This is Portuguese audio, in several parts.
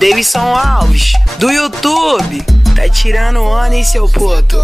Davidson Alves, do YouTube. Tá tirando onda em seu poto.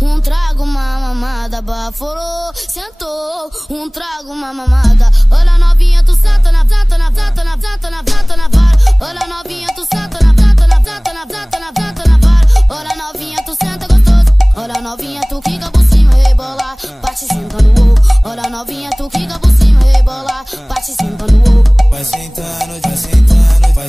Um trago, uma mamada, baforou. Sentou, um trago, uma mamada. Olha novinha, tu senta na planta, na planta, na planta, na planta, na vara. Olha novinha, tu senta na planta, na planta, na planta, na planta, na vara. Olha novinha, tu senta gostoso. Olha novinha, tu quica por cima, rebola. Bate senta no ovo. Olha novinha, tu quica por cima, rebola. Bate senta no ovo. Vai sentando, vai sentando, vai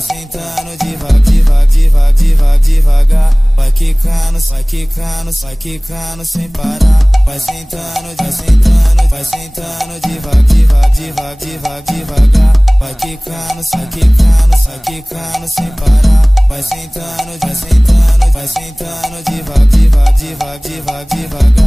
sentando devagar, devagar, devagar, devagar, devagar. Vai quicando, vai quicando, vai quicando sem parar. Vai sentando, vai sentando, vai sentando devagar, devagar, devagar, devagar, devagar. Vai quicando, vai quicando, vai quicando sem parar. Vai sentando, vai sentando, vai sentando devagar, devagar, devagar, devagar, devagar.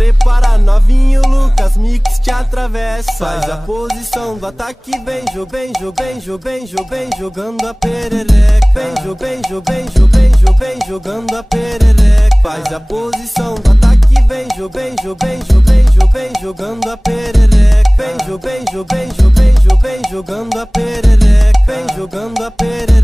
Prepara, novinho Lucas Mix te atravessa. Faz a posição do ataque, vem, jo, vem, jo, vem, jo, vem, jo, vem, jogando a perereca. Vem, jo, vem, jo, vem, jo, vem, jo, vem, jogando a perereca. Faz a posição do ataque, vem, jo, vem, jo, vem, jo, vem, jo, vem, jogando a perereca. Vem, jo, vem, jo, vem, jo, vem, jo, vem, jogando a perereca. Vem, jogando a perereca.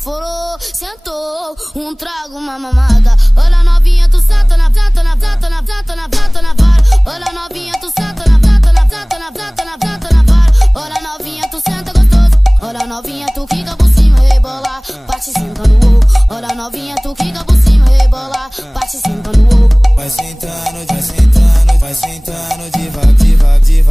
Baforou, sentou, um trago, uma mamada. Olha novinha, tu senta na planta, na planta, na planta, na planta, na vara. Olha novinha, tu senta na planta, na planta, na planta, na planta, na vara. Olha novinha, tu senta gostoso. Olha novinha, tu quica por cima, rebola. Bate senta no ovo. Olha novinha, tu quica por cima, rebola. Bate senta no ovo. Vai sentando, vai sentando, vai sentando devagar,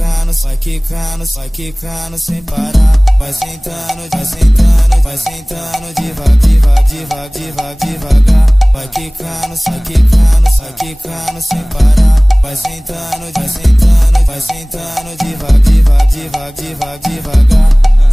quicando, vai quicando, vai quicando sem parar. Vai sentando, vai sentando, vai sentando devagar, devagar, devagar, devagar, devagar. Vai quicando, vai quicando, vai quicando sem parar. Vai sentando, vai sentando, vai sentando devagar, devagar, devagar, devagar.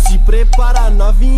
Se prepara, Mix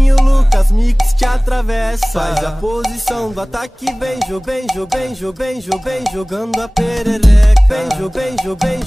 te atravessa. Faz a posição do ataque, vem, jo, vem, jo, vem, jo, jogando a perereca. Vem, jo, vem, jo, vem,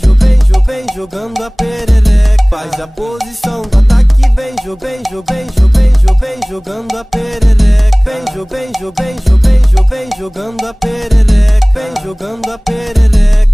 jo, jogando a perereca. Faz a posição do ataque, vem, jo, vem, jo, vem, jo, jogando a perereca. Vem, jo, vem, jo, vem, jogando a perereca. Vem, jogando a perereca.